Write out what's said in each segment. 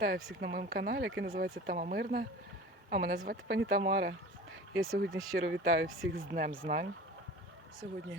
Вітаю всіх на моєму каналі, який називається Тама Мирна. А мене звати пані Тамара. Я сьогодні щиро вітаю всіх з Днем Знань. Сьогодні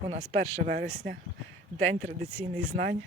у нас 1 вересня, День традиційних знань.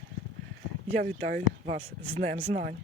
Я вітаю вас з Днем Знань.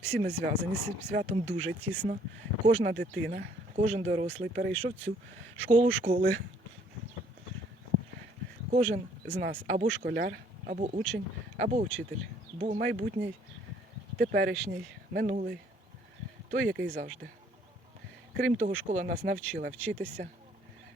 Всі ми зв'язані з цим святом дуже тісно. Кожна дитина, кожен дорослий перейшов цю школу школи. Кожен з нас або школяр, або учень, або учитель, був майбутній, теперішній, минулий, той, який завжди. Крім того, школа нас навчила вчитися.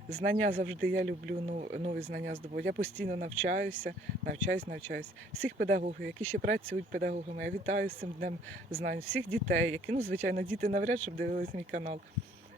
Знання завжди я люблю ну, нові знання здобувати. Я постійно навчаюся, навчаюсь, навчаюсь. Всіх педагогів, які ще працюють педагогами, я вітаю з цим днем знань, всіх дітей, які, ну, звичайно, діти навряд щоб дивились мій канал.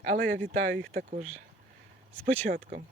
Але я вітаю їх також з початком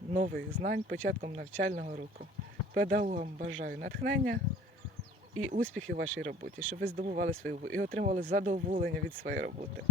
нових знань, початком навчального року. Педагогам бажаю натхнення і успіхів у вашій роботі, щоб ви здобували свою і отримували задоволення від своєї роботи.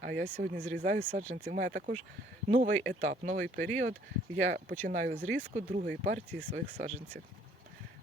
А я сьогодні зрізаю саджанці. У мене також новий етап, новий період. Я починаю зрізку другої партії своїх саджанців.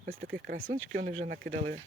Ось таких красунчиків вони вже накидали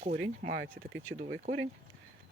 корінь, мають такий чудовий корінь.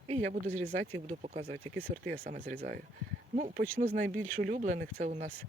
І я буду зрізати їх, буду показувати, які сорти я саме зрізаю. Ну, почну з найбільш улюблених. Це у нас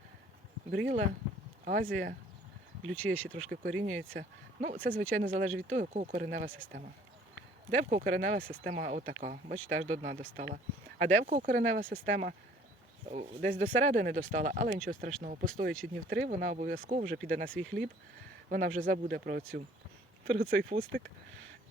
Бріла, Азія, Лючія ще трошки корінюється. Ну, це, звичайно, залежить від того, у кого коренева система. Де в кого коренева система отака, бачите, аж до дна достала. А де в кого коренева система десь до середини достала, але нічого страшного. Постоячи днів три, вона обов'язково вже піде на свій хліб, вона вже забуде про цю, про цей фустик.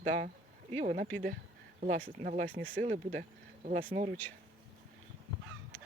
Да. І вона піде на власні сили, буде власноруч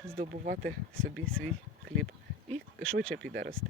здобувати собі свій хліб. І швидше піде рости.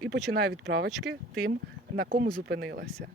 І починаю відправочки тим, на кому зупинилася.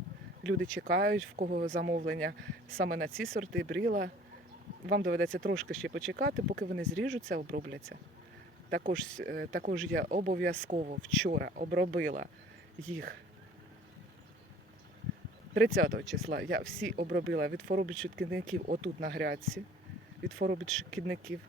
Люди чекають, в кого замовлення саме на ці сорти, бріла. Вам доведеться трошки ще почекати, поки вони зріжуться, обробляться. Також, е, також я обов'язково вчора обробила їх 30 числа. Я всі обробила від хвороби шкідників отут на грядці, від хвороби шкідників.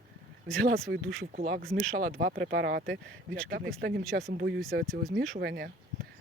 Взяла свою душу в кулак, змішала два препарати. Від так останнім часом боюся цього змішування,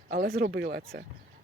але зробила це.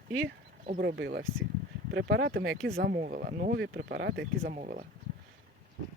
І обробила всі препаратами, які замовила. Нові препарати, які замовила.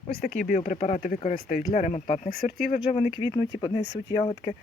Ось такі біопрепарати використають для ремонтантних сортів, адже вони квітнуть і несуть ягодки.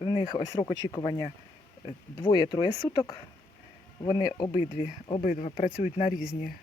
В них срок очікування е, двоє-троє суток. Вони обидві, обидва працюють на різні.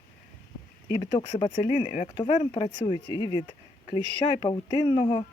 І бітоксибацилін, і актоверм працюють і від кліща, і павутинного,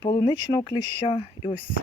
полуничного кліща. І ось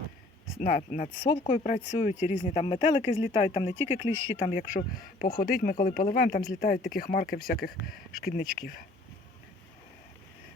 над, совкою працюють, і різні там метелики злітають, там не тільки кліщі, там якщо походить, ми коли поливаємо, там злітають такі хмарки всяких шкідничків.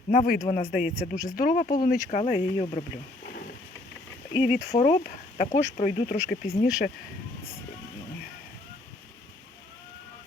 На вид вона здається дуже здорова полуничка, але я її оброблю. І від хвороб також пройду трошки пізніше.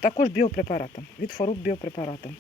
Також біопрепаратом. Від хвороб біопрепаратом.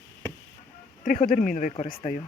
Триходермін використаю.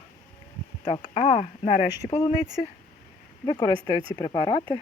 Так, а нарешті полуниці використаю ці препарати,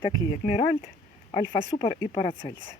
такі як Міральд, Альфа Супер і Парацельс.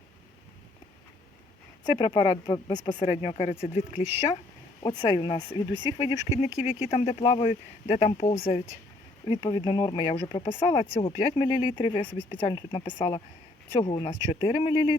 Цей препарат безпосередньо кариться від кліща. Оцей у нас від усіх видів шкідників, які там де плавають, де там повзають. Відповідно, норми я вже прописала. Цього 5 мл, я собі спеціально тут написала. Цього у нас 4 мл.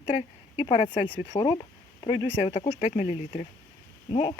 І парацельс від хвороб пройдуся його також 5 мл. Ну,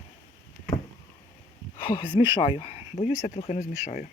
змішаю. Боюся трохи, не змішаю.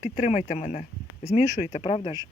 Підтримайте мене. Змішуєте, правда ж?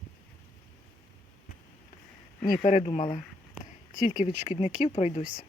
Ні, передумала. Тільки від шкідників пройдусь,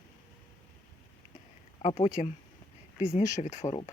а потім пізніше від хвороб.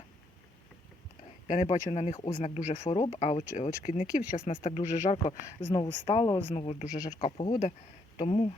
Я не бачу на них ознак дуже хвороб, а от шкідників зараз нас так дуже жарко знову стало, знову дуже жарка погода, тому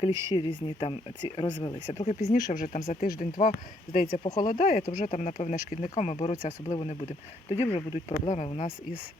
кліщі різні там ці розвелися. Трохи пізніше, вже там за тиждень-два, здається, похолодає, то вже там, напевне, шкідниками боротися особливо не будемо. Тоді вже будуть проблеми у нас із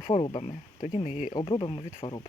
хворобами. Тоді ми її обробимо від хвороб.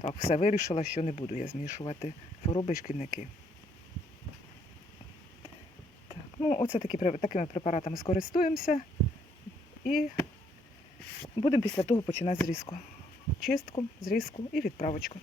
Так, все вирішила, що не буду я змішувати хвороби і шкідники. Так, ну, оце такі, такими препаратами скористуємося і будемо після того починати зрізку. Чистку, зрізку і відправочку.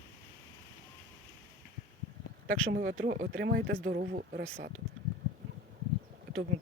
Так що ви отримаєте здорову розсаду.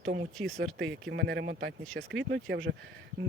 Тому, ті сорти, які в мене ремонтантні зараз квітнуть, я вже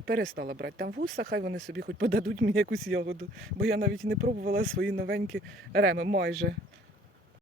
перестала брати там вуса, хай вони собі хоч подадуть мені якусь ягоду, бо я навіть не пробувала свої новенькі реми майже.